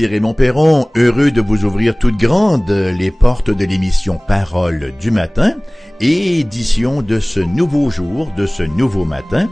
Ici Raymond Perron, heureux de vous ouvrir toutes grandes les portes de l'émission Parole du matin, édition de ce nouveau jour, de ce nouveau matin,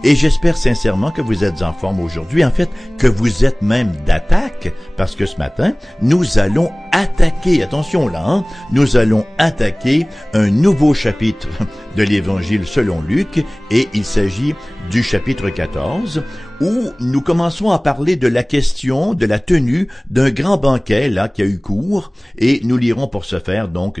et j'espère sincèrement que vous êtes en forme aujourd'hui, en fait, que vous êtes même d'attaque, parce que ce matin, nous allons attaquer, attention là, hein, nous allons attaquer un nouveau chapitre de l'Évangile selon Luc, et il s'agit du chapitre 14, où nous commençons à parler de la question de la tenue d'un grand banquet là qui a eu cours et nous lirons pour ce faire donc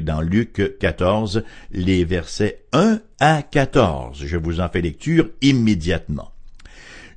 dans Luc 14 les versets 1 à 14. Je vous en fais lecture immédiatement.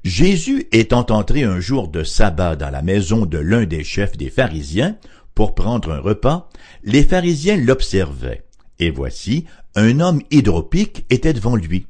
Jésus étant entré un jour de sabbat dans la maison de l'un des chefs des pharisiens pour prendre un repas, les pharisiens l'observaient. Et voici, un homme hydropique était devant lui.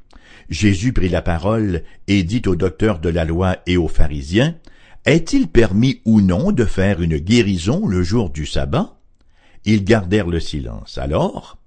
Jésus prit la parole et dit aux docteurs de la loi et aux pharisiens, Est-il permis ou non de faire une guérison le jour du sabbat? Ils gardèrent le silence. Alors,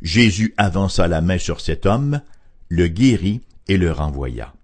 Jésus avança la main sur cet homme, le guérit et le renvoya.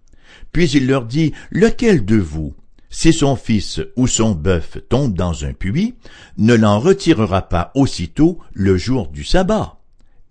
Puis il leur dit, Lequel de vous, si son fils ou son bœuf tombe dans un puits, ne l'en retirera pas aussitôt le jour du sabbat?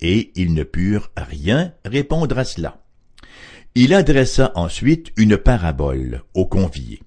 Et ils ne purent rien répondre à cela. Il adressa ensuite une parabole aux conviés,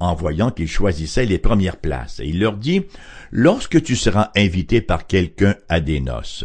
en voyant qu'ils choisissaient les premières places, et il leur dit, Lorsque tu seras invité par quelqu'un à des noces,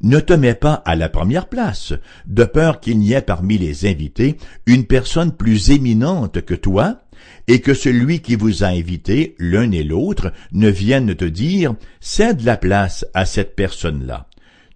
ne te mets pas à la première place, de peur qu'il n'y ait parmi les invités une personne plus éminente que toi, et que celui qui vous a invité, l'un et l'autre, ne vienne te dire, cède la place à cette personne-là.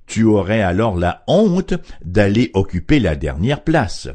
Tu aurais alors la honte d'aller occuper la dernière place.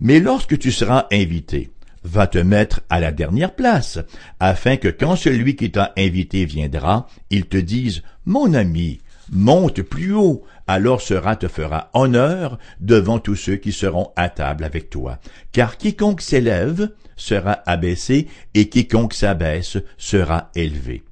Mais lorsque tu seras invité, va te mettre à la dernière place, afin que quand celui qui t'a invité viendra, il te dise, Mon ami, monte plus haut, alors cela te fera honneur devant tous ceux qui seront à table avec toi. Car quiconque s'élève sera abaissé, et quiconque s'abaisse sera élevé.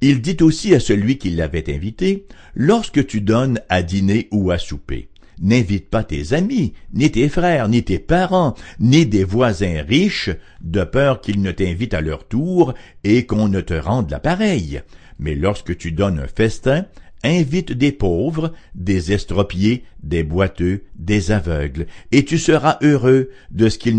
Il dit aussi à celui qui l'avait invité, Lorsque tu donnes à dîner ou à souper, N'invite pas tes amis, ni tes frères, ni tes parents, ni des voisins riches, de peur qu'ils ne t'invitent à leur tour et qu'on ne te rende l'appareil. Mais lorsque tu donnes un festin, invite des pauvres, des estropiés, des boiteux, des aveugles, et tu seras heureux de ce qu'ils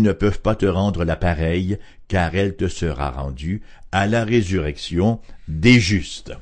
ne peuvent pas te rendre l'appareil, car elle te sera rendue à la résurrection des justes.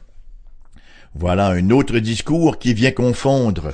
Voilà un autre discours qui vient confondre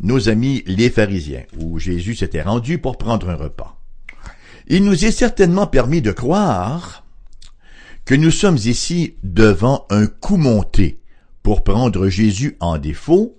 nos amis les pharisiens, où Jésus s'était rendu pour prendre un repas. Il nous est certainement permis de croire que nous sommes ici devant un coup monté pour prendre Jésus en défaut,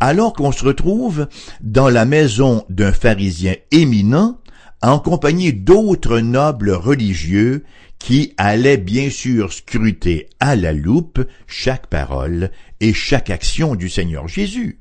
alors qu'on se retrouve dans la maison d'un pharisien éminent en compagnie d'autres nobles religieux qui allaient bien sûr scruter à la loupe chaque parole et chaque action du Seigneur Jésus.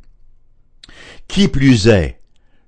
Qui plus est,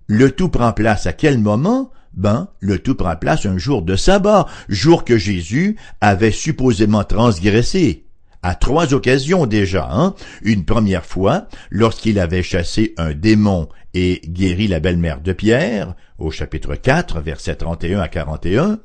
le tout prend place à quel moment? Ben, le tout prend place un jour de sabbat, jour que Jésus avait supposément transgressé. À trois occasions déjà, hein? Une première fois, lorsqu'il avait chassé un démon et guéri la belle-mère de Pierre, au chapitre 4, versets 31 à 41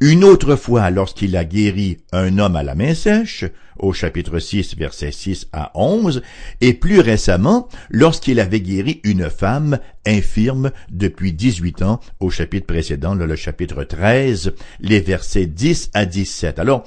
une autre fois lorsqu'il a guéri un homme à la main sèche, au chapitre 6, versets 6 à 11, et plus récemment lorsqu'il avait guéri une femme infirme depuis 18 ans, au chapitre précédent, le chapitre 13, les versets 10 à 17. Alors,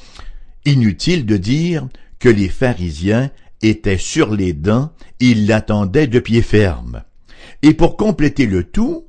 inutile de dire que les pharisiens étaient sur les dents, ils l'attendaient de pied ferme. Et pour compléter le tout,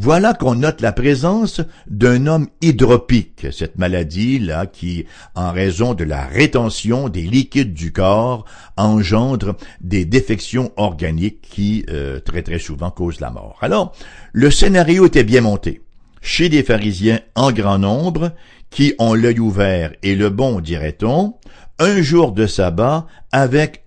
voilà qu'on note la présence d'un homme hydropique, cette maladie-là qui, en raison de la rétention des liquides du corps, engendre des défections organiques qui, euh, très très souvent, causent la mort. Alors, le scénario était bien monté. Chez des pharisiens en grand nombre, qui ont l'œil ouvert et le bon, dirait-on, un jour de sabbat avec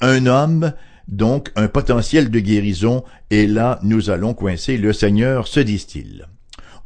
un homme donc un potentiel de guérison, et là nous allons coincer le Seigneur, se disent-ils.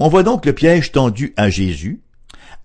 On voit donc le piège tendu à Jésus,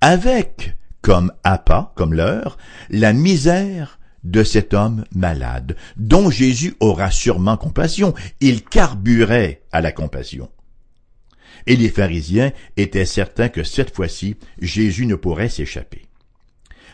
avec, comme appât, comme l'heure, la misère de cet homme malade, dont Jésus aura sûrement compassion, il carburait à la compassion. Et les pharisiens étaient certains que cette fois-ci, Jésus ne pourrait s'échapper.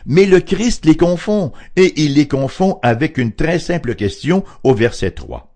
Mais le Christ les confond, et il les confond avec une très simple question au verset 3.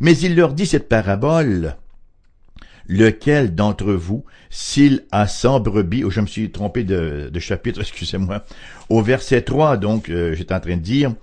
Mais il leur dit cette parabole, lequel d'entre vous, s'il a cent brebis, oh, je me suis trompé de, chapitre, excusez-moi, au verset 3, donc euh, j'étais en train de dire,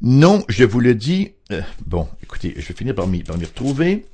non, je vous le dis, euh, bon, écoutez, je vais finir par m'y retrouver.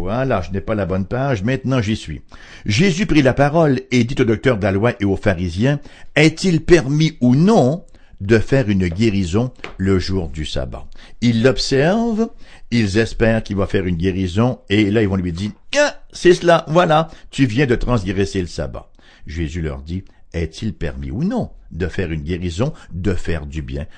Voilà, je n'ai pas la bonne page, maintenant j'y suis. Jésus prit la parole et dit au docteur de et aux pharisiens, est-il permis ou non de faire une guérison le jour du sabbat? Ils l'observent, ils espèrent qu'il va faire une guérison, et là ils vont lui dire, ah, c'est cela, voilà, tu viens de transgresser le sabbat. Jésus leur dit, est-il permis ou non de faire une guérison, de faire du bien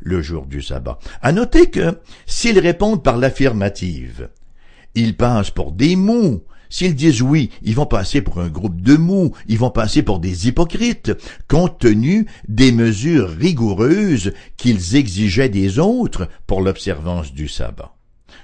le jour du sabbat? À noter que, s'ils répondent par l'affirmative, ils passent pour des mous. S'ils disent oui, ils vont passer pour un groupe de mous, ils vont passer pour des hypocrites, compte tenu des mesures rigoureuses qu'ils exigeaient des autres pour l'observance du sabbat.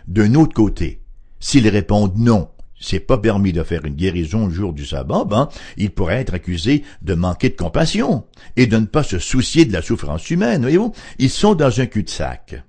D'un autre côté, s'ils répondent non, c'est pas permis de faire une guérison le jour du sabbat, ben, ils pourraient être accusés de manquer de compassion et de ne pas se soucier de la souffrance humaine. Voyez-vous, ils sont dans un cul-de-sac.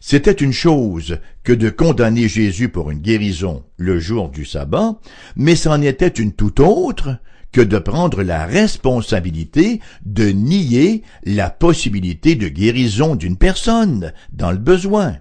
C'était une chose que de condamner Jésus pour une guérison le jour du sabbat, mais c'en était une toute autre que de prendre la responsabilité de nier la possibilité de guérison d'une personne dans le besoin.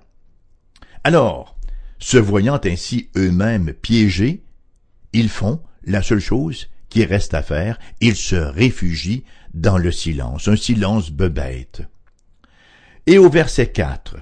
Alors, se voyant ainsi eux-mêmes piégés, ils font la seule chose qui reste à faire, ils se réfugient dans le silence, un silence bebête. Et au verset 4,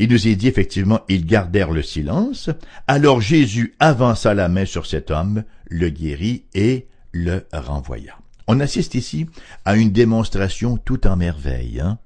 il nous est dit effectivement, ils gardèrent le silence. Alors Jésus avança la main sur cet homme, le guérit et le renvoya. On assiste ici à une démonstration tout en merveille. Hein.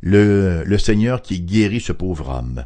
Le, le Seigneur qui guérit ce pauvre homme.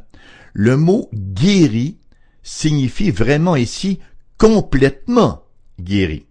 Le mot guéri signifie vraiment ici complètement guéri.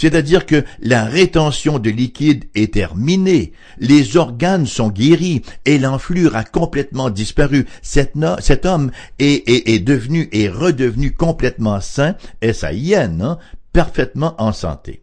C'est-à-dire que la rétention de liquide est terminée, les organes sont guéris et l'enflure a complètement disparu. Cet, homme est, devenu et redevenu complètement sain, et sa hyène, hein, parfaitement en santé.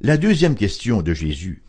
La deuxième question de Jésus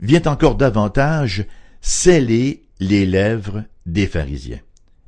vient encore davantage sceller les lèvres des pharisiens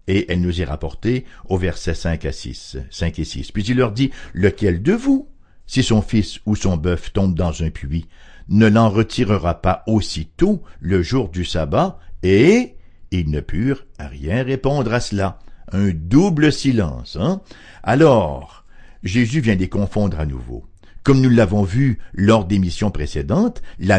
et elle nous est rapportée au verset 5 à 6, 5 et 6. Puis il leur dit, lequel de vous, si son fils ou son bœuf tombe dans un puits, ne l'en retirera pas aussitôt le jour du sabbat, et ils ne purent rien répondre à cela. Un double silence, hein? Alors, Jésus vient les confondre à nouveau. Comme nous l'avons vu lors des missions précédentes, la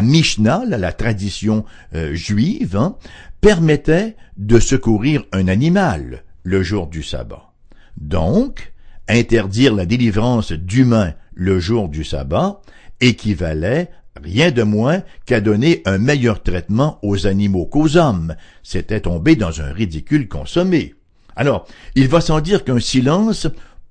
Mishnah, la tradition euh, juive, hein, permettait de secourir un animal le jour du sabbat. Donc, interdire la délivrance d'humains le jour du sabbat équivalait rien de moins qu'à donner un meilleur traitement aux animaux qu'aux hommes. C'était tomber dans un ridicule consommé. Alors, il va sans dire qu'un silence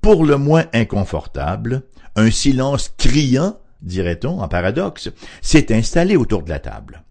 pour le moins inconfortable, un silence criant, dirait-on en paradoxe, s'est installé autour de la table.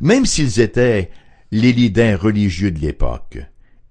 Même s'ils étaient les lidins religieux de l'époque.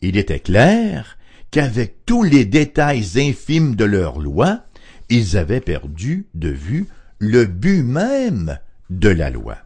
Il était clair qu'avec tous les détails infimes de leur loi, ils avaient perdu de vue le but même de la loi.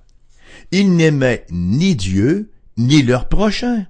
Ils n'aimaient ni Dieu ni leur prochain.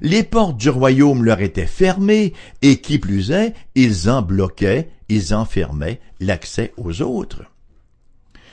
Les portes du royaume leur étaient fermées, et qui plus est, ils en bloquaient, ils enfermaient l'accès aux autres.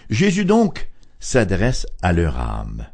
Jésus donc s'adresse à leur âme.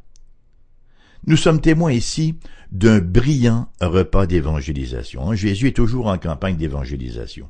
Nous sommes témoins ici d'un brillant repas d'évangélisation. Jésus est toujours en campagne d'évangélisation.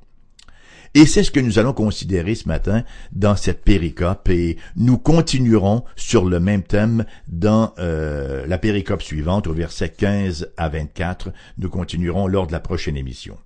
Et c'est ce que nous allons considérer ce matin dans cette péricope et nous continuerons sur le même thème dans euh, la péricope suivante au verset 15 à 24. Nous continuerons lors de la prochaine émission.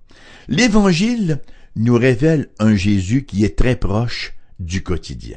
L'évangile nous révèle un Jésus qui est très proche du quotidien.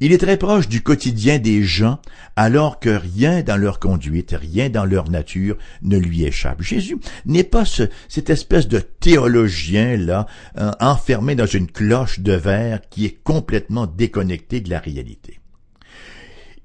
Il est très proche du quotidien des gens, alors que rien dans leur conduite, rien dans leur nature ne lui échappe. Jésus n'est pas ce, cette espèce de théologien là, euh, enfermé dans une cloche de verre qui est complètement déconnecté de la réalité.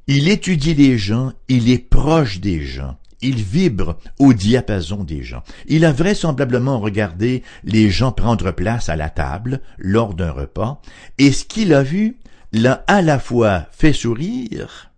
Il étudie les gens, il est proche des gens. Il vibre au diapason des gens. Il a vraisemblablement regardé les gens prendre place à la table lors d'un repas, et ce qu'il a vu l'a à la fois fait sourire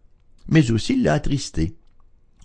mais aussi l'a attristé.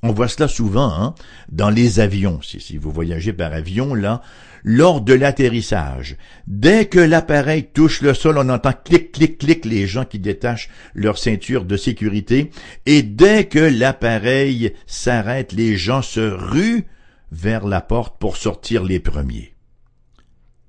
On voit cela souvent hein, dans les avions. Si, si vous voyagez par avion, là, lors de l'atterrissage, dès que l'appareil touche le sol, on entend clic, clic, clic les gens qui détachent leur ceinture de sécurité. Et dès que l'appareil s'arrête, les gens se ruent vers la porte pour sortir les premiers.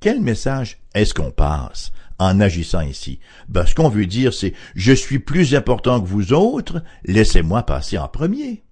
Quel message est-ce qu'on passe? En agissant ainsi? Ben, ce qu'on veut dire, c'est je suis plus important que vous autres, laissez-moi passer en premier.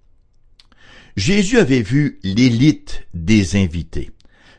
Jésus avait vu l'élite des invités,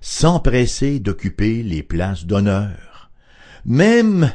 s'empresser d'occuper les places d'honneur. Même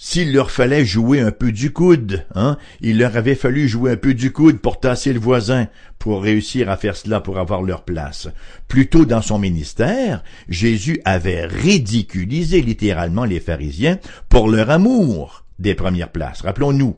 s'il leur fallait jouer un peu du coude, hein, il leur avait fallu jouer un peu du coude pour tasser le voisin, pour réussir à faire cela pour avoir leur place. Plutôt dans son ministère, Jésus avait ridiculisé littéralement les pharisiens pour leur amour des premières places. Rappelons-nous,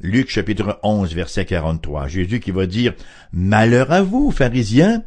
Luc chapitre 11 verset 43, Jésus qui va dire Malheur à vous, pharisiens,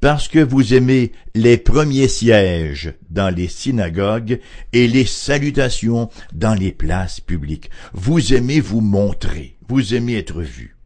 parce que vous aimez les premiers sièges dans les synagogues et les salutations dans les places publiques. Vous aimez vous montrer, vous aimez être vu.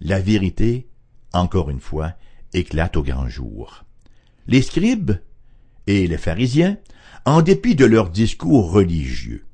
La vérité, encore une fois, éclate au grand jour. Les scribes et les pharisiens, en dépit de leur discours religieux,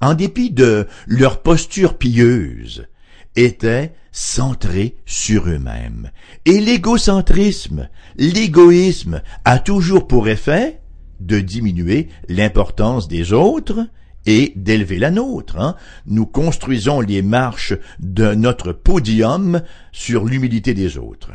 en dépit de leur posture pieuse, étaient centrés sur eux-mêmes. Et l'égocentrisme, l'égoïsme a toujours pour effet de diminuer l'importance des autres et d'élever la nôtre. Hein. Nous construisons les marches de notre podium sur l'humilité des autres.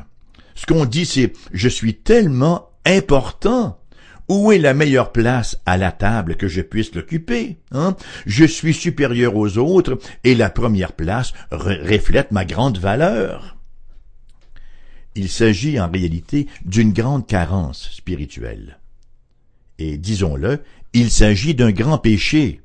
Ce qu'on dit, c'est je suis tellement important où est la meilleure place à la table que je puisse l'occuper hein? Je suis supérieur aux autres et la première place reflète ma grande valeur. Il s'agit en réalité d'une grande carence spirituelle. Et disons-le, il s'agit d'un grand péché.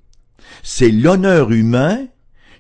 C'est l'honneur humain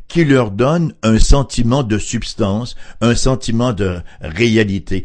qui leur donne un sentiment de substance, un sentiment de réalité,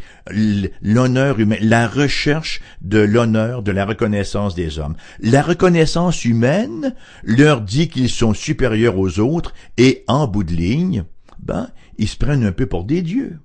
l'honneur humain, la recherche de l'honneur, de la reconnaissance des hommes. La reconnaissance humaine leur dit qu'ils sont supérieurs aux autres et en bout de ligne, ben, ils se prennent un peu pour des dieux.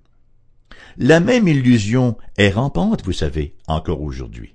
La même illusion est rampante, vous savez, encore aujourd'hui.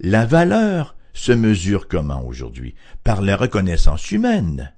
La valeur se mesure comment aujourd'hui? Par la reconnaissance humaine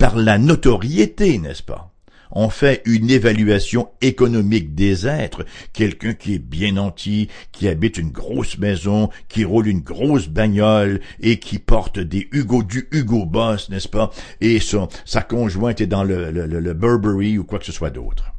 par la notoriété, n'est-ce pas? On fait une évaluation économique des êtres. Quelqu'un qui est bien nanti, qui habite une grosse maison, qui roule une grosse bagnole et qui porte des Hugo du Hugo Boss, n'est-ce pas? Et son, sa conjointe est dans le, le, le Burberry ou quoi que ce soit d'autre.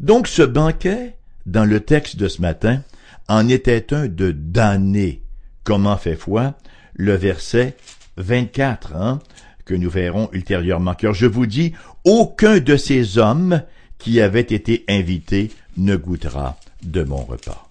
Donc ce banquet, dans le texte de ce matin, en était un de damné. Comment fait foi? Le verset 24, hein? Que nous verrons ultérieurement, car je vous dis, aucun de ces hommes qui avaient été invités ne goûtera de mon repas.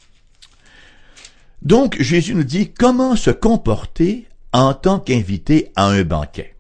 Donc Jésus nous dit comment se comporter en tant qu'invité à un banquet?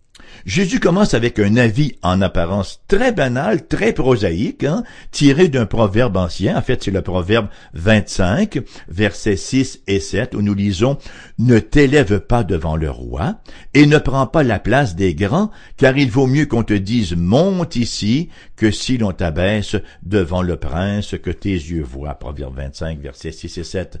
Jésus commence avec un avis en apparence très banal, très prosaïque, hein, tiré d'un proverbe ancien. En fait, c'est le proverbe 25, versets 6 et 7, où nous lisons « Ne t'élève pas devant le roi, et ne prends pas la place des grands, car il vaut mieux qu'on te dise « Monte ici », que si l'on t'abaisse devant le prince que tes yeux voient. Proverbe 25, versets 6 et 7.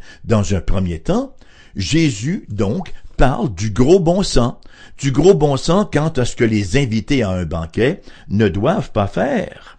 Dans un premier temps, Jésus, donc, parle du gros bon sens, du gros bon sens quant à ce que les invités à un banquet ne doivent pas faire.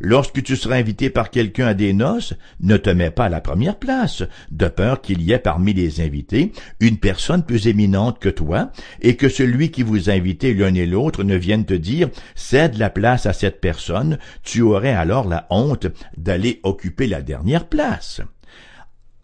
Lorsque tu seras invité par quelqu'un à des noces, ne te mets pas à la première place, de peur qu'il y ait parmi les invités une personne plus éminente que toi, et que celui qui vous a invité l'un et l'autre ne vienne te dire cède la place à cette personne, tu aurais alors la honte d'aller occuper la dernière place.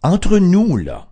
Entre nous, là,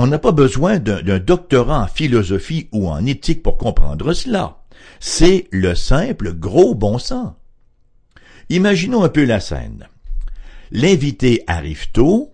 on n'a pas besoin d'un doctorat en philosophie ou en éthique pour comprendre cela. C'est le simple gros bon sens. Imaginons un peu la scène. L'invité arrive tôt,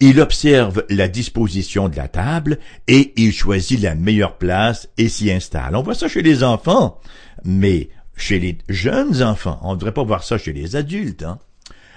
il observe la disposition de la table et il choisit la meilleure place et s'y installe. On voit ça chez les enfants, mais chez les jeunes enfants, on ne devrait pas voir ça chez les adultes. Hein?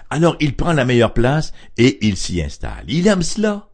Alors il prend la meilleure place et il s'y installe. Il aime cela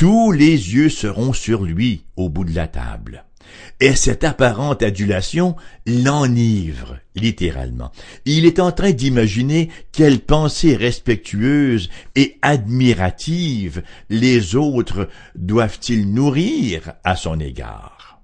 tous les yeux seront sur lui au bout de la table. Et cette apparente adulation l'enivre, littéralement. Il est en train d'imaginer quelle pensée respectueuse et admirative les autres doivent-ils nourrir à son égard.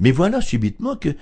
Mais voilà subitement que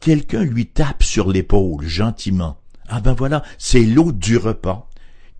quelqu'un lui tape sur l'épaule gentiment. Ah ben voilà, c'est l'hôte du repas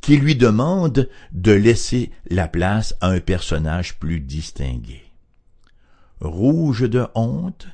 qui lui demande de laisser la place à un personnage plus distingué rouge de honte,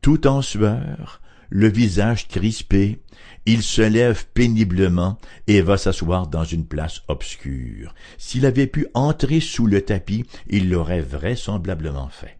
tout en sueur, le visage crispé, il se lève péniblement et va s'asseoir dans une place obscure. S'il avait pu entrer sous le tapis, il l'aurait vraisemblablement fait.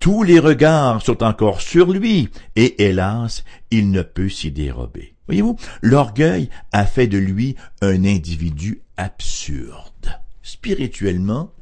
Tous les regards sont encore sur lui, et hélas, il ne peut s'y dérober. Voyez-vous, l'orgueil a fait de lui un individu absurde. Spirituellement,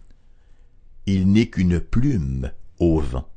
il n'est qu'une plume au vent,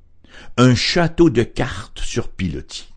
un château de cartes sur pilotis.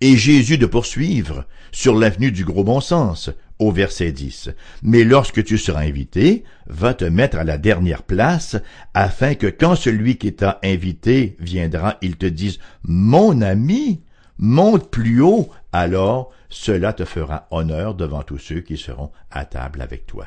Et Jésus de poursuivre sur l'avenue du gros bon sens, au verset 10. Mais lorsque tu seras invité, va te mettre à la dernière place, afin que quand celui qui t'a invité viendra, il te dise, Mon ami, monte plus haut, alors cela te fera honneur devant tous ceux qui seront à table avec toi.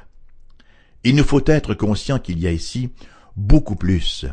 Il nous faut être conscient qu'il y a ici beaucoup plus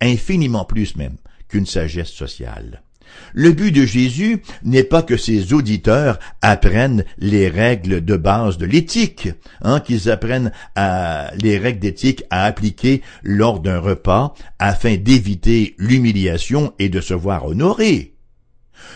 infiniment plus même qu'une sagesse sociale. Le but de Jésus n'est pas que ses auditeurs apprennent les règles de base de l'éthique, hein, qu'ils apprennent les règles d'éthique à appliquer lors d'un repas afin d'éviter l'humiliation et de se voir honoré.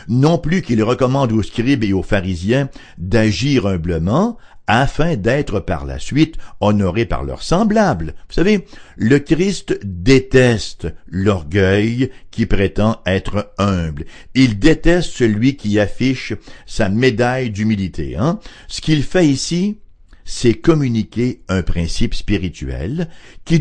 Non plus qu'il recommande aux scribes et aux pharisiens d'agir humblement afin d'être par la suite honorés par leurs semblables. Vous savez, le Christ déteste l'orgueil qui prétend être humble. Il déteste celui qui affiche sa médaille d'humilité. Hein? Ce qu'il fait ici, c'est communiquer un principe spirituel qui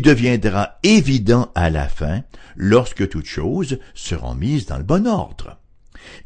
deviendra évident à la fin lorsque toutes choses seront mises dans le bon ordre.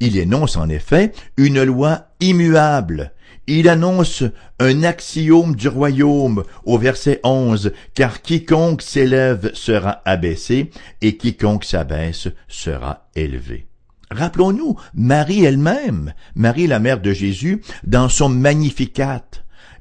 Il énonce en effet une loi immuable il annonce un axiome du royaume au verset 11, car quiconque s'élève sera abaissé et quiconque s'abaisse sera élevé. Rappelons-nous Marie elle-même, Marie la mère de Jésus, dans son Magnificat.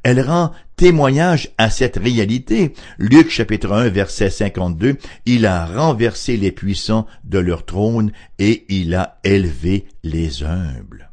Elle rend témoignage à cette réalité. Luc chapitre 1 verset 52, il a renversé les puissants de leur trône et il a élevé les humbles.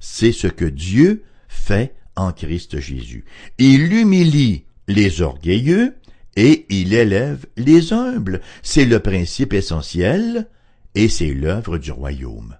C'est ce que Dieu fait en Christ Jésus. Il humilie les orgueilleux et il élève les humbles. C'est le principe essentiel et c'est l'œuvre du royaume.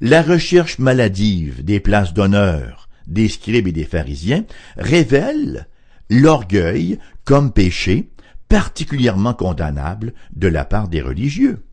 La recherche maladive des places d'honneur des scribes et des pharisiens révèle l'orgueil comme péché particulièrement condamnable de la part des religieux.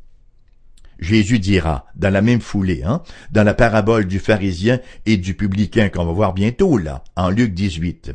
Jésus dira, dans la même foulée, hein, dans la parabole du pharisien et du publicain qu'on va voir bientôt là, en Luc 18.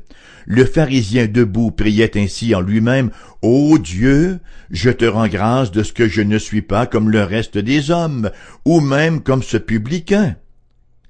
Le pharisien debout priait ainsi en lui-même, Ô Dieu, je te rends grâce de ce que je ne suis pas comme le reste des hommes, ou même comme ce publicain.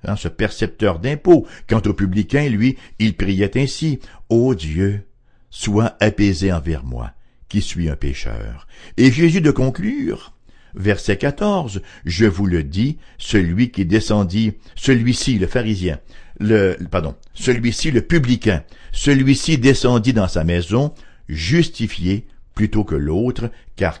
Hein, ce percepteur d'impôts. Quant au publicain, lui, il priait ainsi, Ô Dieu, sois apaisé envers moi, qui suis un pécheur. Et Jésus de conclure, Verset 14, je vous le dis, celui qui descendit, celui-ci, le pharisien, le, pardon, celui-ci, le publicain, celui-ci descendit dans sa maison, justifié plutôt que l'autre, car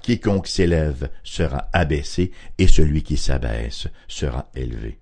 quiconque s'élève sera abaissé, et celui qui s'abaisse sera élevé.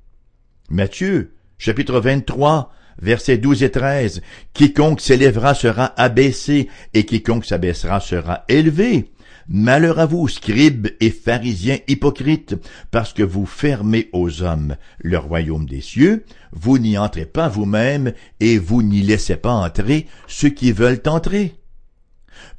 Matthieu, chapitre 23, versets 12 et 13, quiconque s'élèvera sera abaissé, et quiconque s'abaissera sera élevé. Malheur à vous, scribes et pharisiens hypocrites, parce que vous fermez aux hommes le royaume des cieux, vous n'y entrez pas vous-même, et vous n'y laissez pas entrer ceux qui veulent entrer.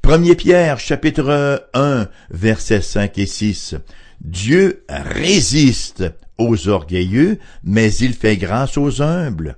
Premier Pierre, chapitre 1, versets 5 et 6. Dieu résiste aux orgueilleux, mais il fait grâce aux humbles.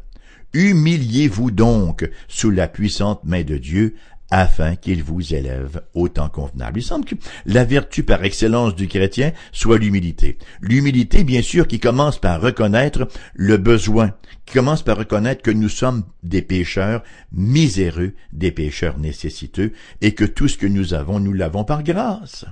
Humiliez-vous donc sous la puissante main de Dieu, afin qu'il vous élève au temps convenable. Il semble que la vertu par excellence du chrétien soit l'humilité. L'humilité, bien sûr, qui commence par reconnaître le besoin, qui commence par reconnaître que nous sommes des pécheurs miséreux, des pécheurs nécessiteux, et que tout ce que nous avons, nous l'avons par grâce.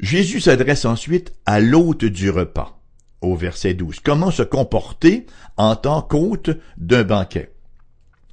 Jésus s'adresse ensuite à l'hôte du repas, au verset 12. Comment se comporter en tant qu'hôte d'un banquet?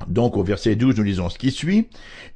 Donc au verset 12, nous lisons ce qui suit.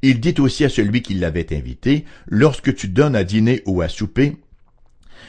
Il dit aussi à celui qui l'avait invité, Lorsque tu donnes à dîner ou à souper,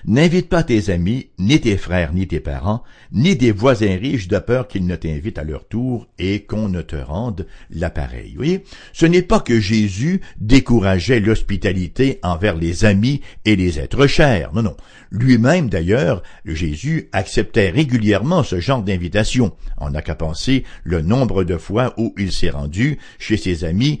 N'invite pas tes amis, ni tes frères, ni tes parents, ni des voisins riches de peur qu'ils ne t'invitent à leur tour et qu'on ne te rende l'appareil. Vous voyez, ce n'est pas que Jésus décourageait l'hospitalité envers les amis et les êtres chers. Non, non. Lui-même, d'ailleurs, Jésus acceptait régulièrement ce genre d'invitation. On n'a qu'à penser le nombre de fois où il s'est rendu chez ses amis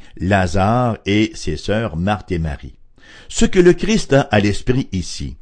Lazare et ses sœurs Marthe et Marie. Ce que le Christ a à l'esprit ici,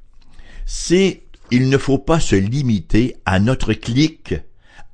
c'est il ne faut pas se limiter à notre clique,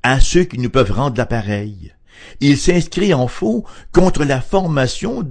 à ceux qui nous peuvent rendre l'appareil. Il s'inscrit en faux contre la formation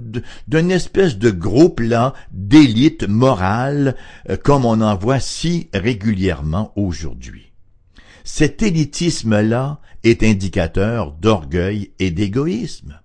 d'une espèce de groupe-là d'élite morale euh, comme on en voit si régulièrement aujourd'hui. Cet élitisme-là est indicateur d'orgueil et d'égoïsme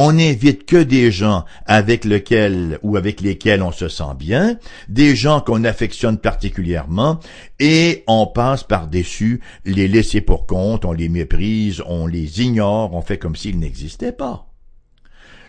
on n'invite que des gens avec lesquels ou avec lesquels on se sent bien, des gens qu'on affectionne particulièrement, et on passe par-dessus les laisser pour compte, on les méprise, on les ignore, on fait comme s'ils n'existaient pas.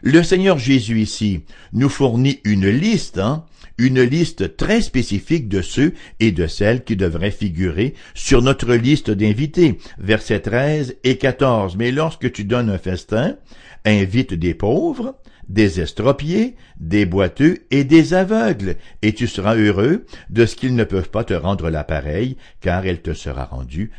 Le Seigneur Jésus ici nous fournit une liste, hein, une liste très spécifique de ceux et de celles qui devraient figurer sur notre liste d'invités, versets 13 et 14. Mais lorsque tu donnes un festin, invite des pauvres, des estropiés, des boiteux et des aveugles, et tu seras heureux de ce qu'ils ne peuvent pas te rendre l'appareil, car elle te sera rendue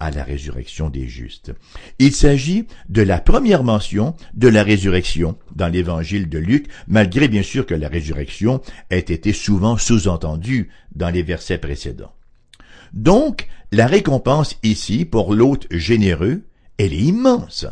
à la résurrection des justes. Il s'agit de la première mention de la résurrection dans l'évangile de Luc, malgré bien sûr que la résurrection ait été souvent sous-entendue dans les versets précédents. Donc, la récompense ici pour l'hôte généreux, elle est immense.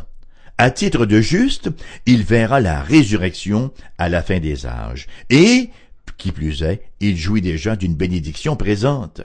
À titre de juste, il verra la résurrection à la fin des âges. Et, qui plus est, il jouit déjà d'une bénédiction présente.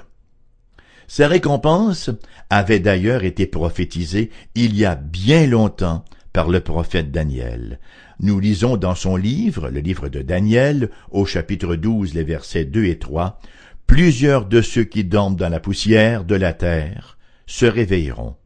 Sa récompense avait d'ailleurs été prophétisée il y a bien longtemps par le prophète Daniel. Nous lisons dans son livre, le livre de Daniel, au chapitre 12, les versets 2 et 3, Plusieurs de ceux qui dorment dans la poussière de la terre se réveilleront,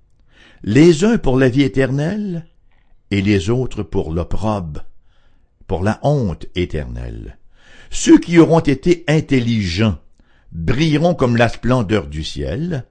les uns pour la vie éternelle, et les autres pour l'opprobre, pour la honte éternelle. Ceux qui auront été intelligents brilleront comme la splendeur du ciel,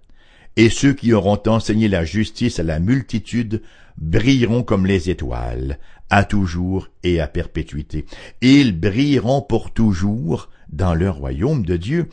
et ceux qui auront enseigné la justice à la multitude brilleront comme les étoiles, à toujours et à perpétuité. Ils brilleront pour toujours dans le royaume de Dieu,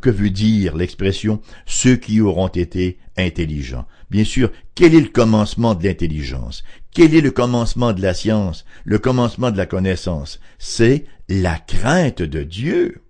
que veut dire l'expression ceux qui auront été intelligents Bien sûr, quel est le commencement de l'intelligence? Quel est le commencement de la science Le commencement de la connaissance? C'est la crainte de Dieu.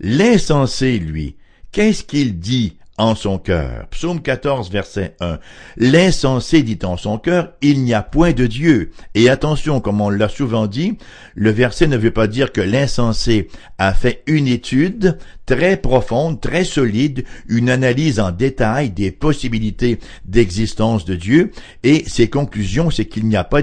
L'insensé, lui, qu'est-ce qu'il dit en son cœur. Psaume 14, verset 1. L'insensé dit en son cœur, il n'y a point de Dieu. Et attention, comme on l'a souvent dit, le verset ne veut pas dire que l'insensé a fait une étude très profonde, très solide, une analyse en détail des possibilités d'existence de Dieu, et ses conclusions, c'est qu'il n'y a pas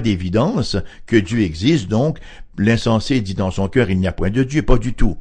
d'évidence que Dieu existe, donc l'insensé dit dans son cœur, il n'y a point de Dieu, pas du tout.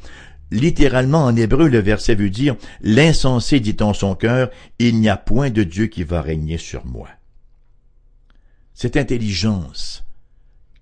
Littéralement en hébreu, le verset veut dire L'insensé dit en son cœur, Il n'y a point de Dieu qui va régner sur moi. Cette intelligence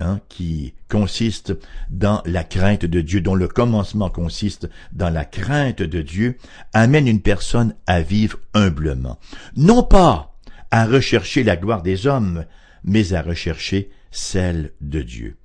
hein, qui consiste dans la crainte de Dieu, dont le commencement consiste dans la crainte de Dieu, amène une personne à vivre humblement. Non pas à rechercher la gloire des hommes, mais à rechercher celle de Dieu.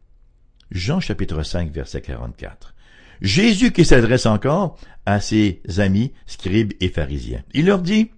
Jean chapitre 5 verset 44. Jésus qui s'adresse encore à ses amis scribes et pharisiens. Il leur dit,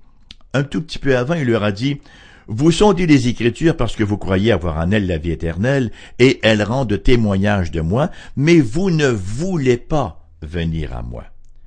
un tout petit peu avant, il leur a dit, vous sondez les Écritures parce que vous croyez avoir en elles la vie éternelle, et elles rendent témoignage de moi, mais vous ne voulez pas venir à moi.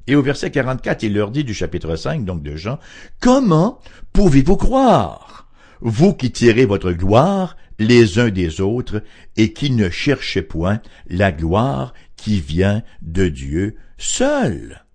Et au verset 44, il leur dit du chapitre 5, donc de Jean, Comment pouvez-vous croire, vous qui tirez votre gloire les uns des autres, et qui ne cherchez point la gloire qui vient de Dieu seul.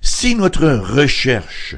Si notre recherche,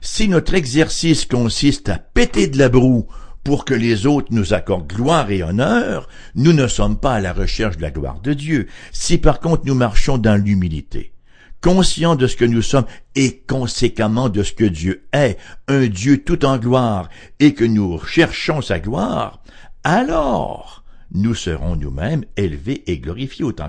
si notre exercice consiste à péter de la broue pour que les autres nous accordent gloire et honneur, nous ne sommes pas à la recherche de la gloire de Dieu. Si par contre nous marchons dans l'humilité, conscients de ce que nous sommes et conséquemment de ce que Dieu est, un Dieu tout en gloire, et que nous cherchons sa gloire, alors nous serons nous-mêmes élevés et glorifiés au temps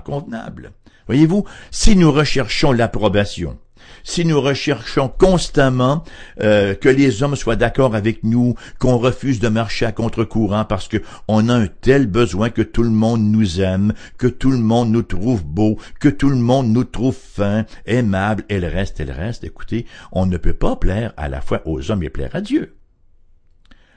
convenable. Voyez-vous, si nous recherchons l'approbation, si nous recherchons constamment euh, que les hommes soient d'accord avec nous, qu'on refuse de marcher à contre-courant parce que on a un tel besoin que tout le monde nous aime, que tout le monde nous trouve beau, que tout le monde nous trouve fin, aimable, et le reste, et le reste, écoutez, on ne peut pas plaire à la fois aux hommes et plaire à Dieu.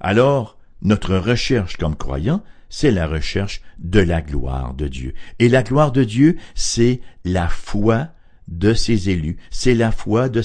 Alors, notre recherche comme croyant, c'est la recherche de la gloire de Dieu. Et la gloire de Dieu, c'est la foi de ses élus, c'est la foi de,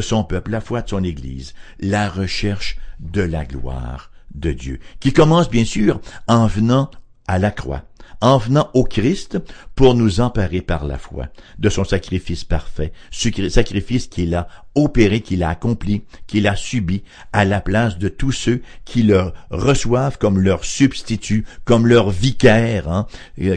son peuple, la foi de son Église, la recherche de la gloire de Dieu, qui commence bien sûr en venant à la croix, en venant au Christ pour nous emparer par la foi de son sacrifice parfait, sacrifice qu'il a opéré, qu'il a accompli, qu'il a subi à la place de tous ceux qui le reçoivent comme leur substitut, comme leur vicaire, hein, euh,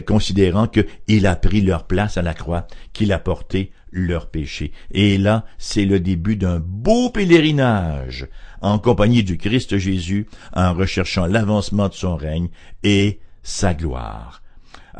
considérant qu'il a pris leur place à la croix, qu'il a porté leur péché. Et là, c'est le début d'un beau pèlerinage en compagnie du Christ Jésus, en recherchant l'avancement de son règne et sa gloire.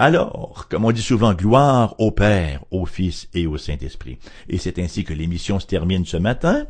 Alors, comme on dit souvent, gloire au Père, au Fils et au Saint-Esprit. Et c'est ainsi que l'émission se termine ce matin.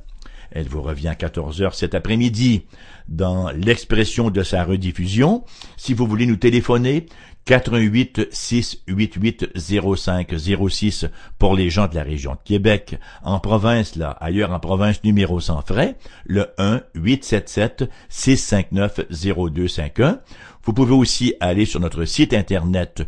Elle vous revient à 14 heures cet après-midi dans l'expression de sa rediffusion. Si vous voulez nous téléphoner, 88 688 05 06 pour les gens de la région de Québec. En province, là, ailleurs en province, numéro sans frais, le 1 877 659 0251. Vous pouvez aussi aller sur notre site internet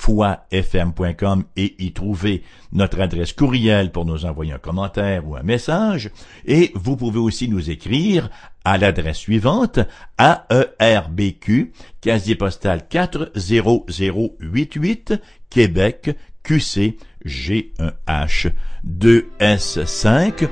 foifm.com et y trouver notre adresse courriel pour nous envoyer un commentaire ou un message. Et vous pouvez aussi nous écrire à l'adresse suivante AERBQ, casier postal 40088, Québec, QC G1H 2S5.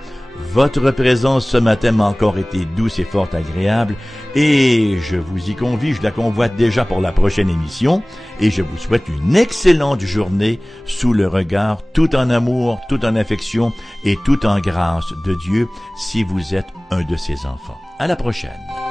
Votre présence ce matin m'a encore été douce et fort agréable et je vous y convie, je la convoite déjà pour la prochaine émission et je vous souhaite une excellente journée sous le regard tout en amour, tout en affection et tout en grâce de Dieu si vous êtes un de ses enfants. À la prochaine.